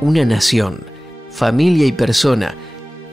una nación, familia y persona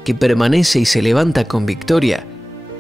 que permanece y se levanta con victoria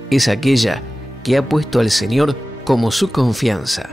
es aquella que ha puesto al Señor como su confianza.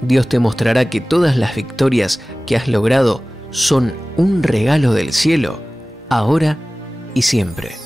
Dios te mostrará que todas las victorias que has logrado son un regalo del cielo, ahora y siempre.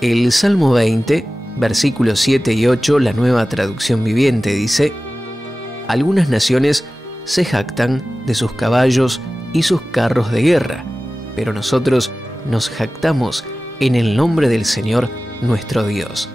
El Salmo 20, versículos 7 y 8, la nueva traducción viviente, dice, Algunas naciones se jactan de sus caballos y sus carros de guerra, pero nosotros nos jactamos en el nombre del Señor nuestro Dios.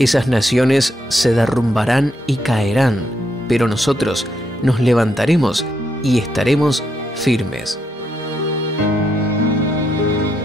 Esas naciones se derrumbarán y caerán, pero nosotros nos levantaremos y estaremos firmes.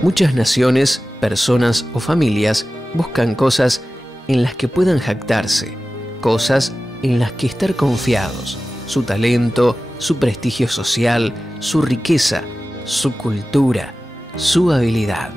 Muchas naciones, personas o familias buscan cosas en las que puedan jactarse, cosas en las que estar confiados, su talento, su prestigio social, su riqueza, su cultura, su habilidad.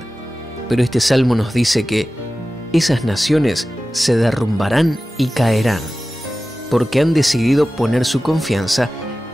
Pero este salmo nos dice que esas naciones se derrumbarán y caerán, porque han decidido poner su confianza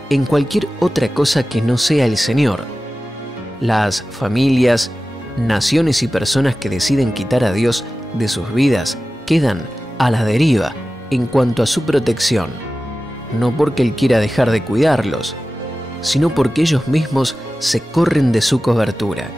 en cualquier otra cosa que no sea el Señor. Las familias, naciones y personas que deciden quitar a Dios de sus vidas quedan a la deriva en cuanto a su protección, no porque Él quiera dejar de cuidarlos, sino porque ellos mismos se corren de su cobertura.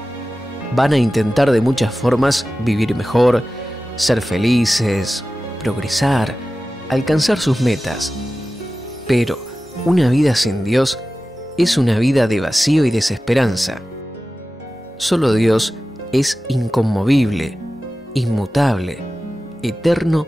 Van a intentar de muchas formas vivir mejor, ser felices, progresar, alcanzar sus metas. Pero una vida sin Dios es una vida de vacío y desesperanza. Solo Dios es inconmovible, inmutable, eterno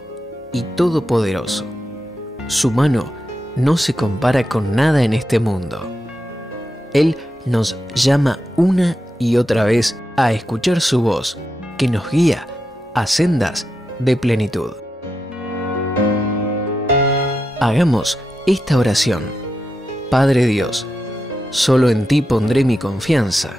y todopoderoso. Su mano no se compara con nada en este mundo. Él nos llama una y otra vez a escuchar su voz, que nos guía a sendas de plenitud. Hagamos esta oración. Padre Dios, solo en ti pondré mi confianza.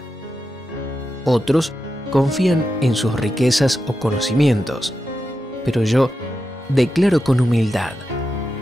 Otros confían en sus riquezas o conocimientos, pero yo declaro con humildad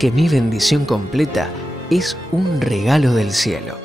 que mi bendición completa es un regalo del cielo.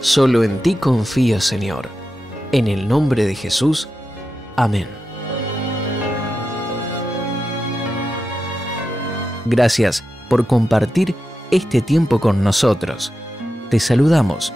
Solo en ti confío, Señor. En el nombre de Jesús. Amén. Gracias por compartir este tiempo con nosotros. Te saludamos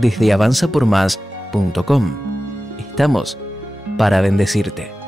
desde avanzapormás.com. Estamos para bendecirte.